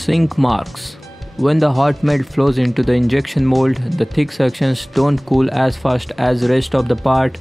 Sink marks. When the hot melt flows into the injection mold, the thick sections don't cool as fast as rest of the part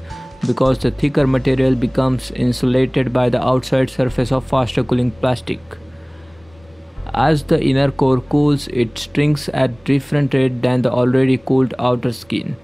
because the thicker material becomes insulated by the outside surface of faster cooling plastic. As the inner core cools, it shrinks at different rate than the already cooled outer skin.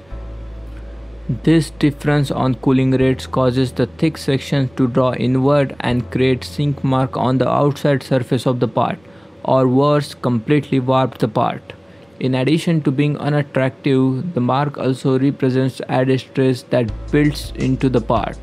This difference on cooling rates causes the thick section to draw inward and create sink mark on the outside surface of the part or worse completely warped the part. In addition to being unattractive, the mark also represents added stress that builds into the part.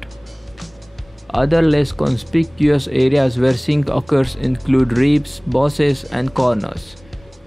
Other less conspicuous areas where sink occurs include ribs, bosses and corners.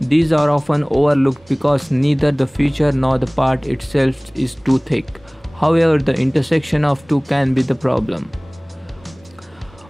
These are often overlooked because neither the feature nor the part itself is too thick. However, the intersection of two can be the problem.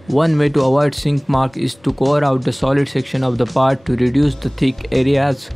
One way to avoid sink mark is to core out the solid section of the part to reduce the thick areas.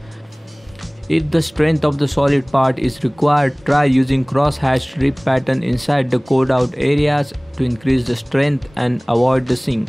If the strength of the solid part is required, try using cross-hatched rib pattern inside the cored out areas to increase the strength and avoid the sink.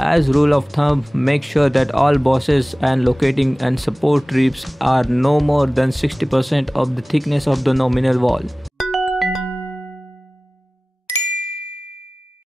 As rule of thumb, make sure that all bosses and locating and support ribs are no more than 60% of the thickness of the nominal wall.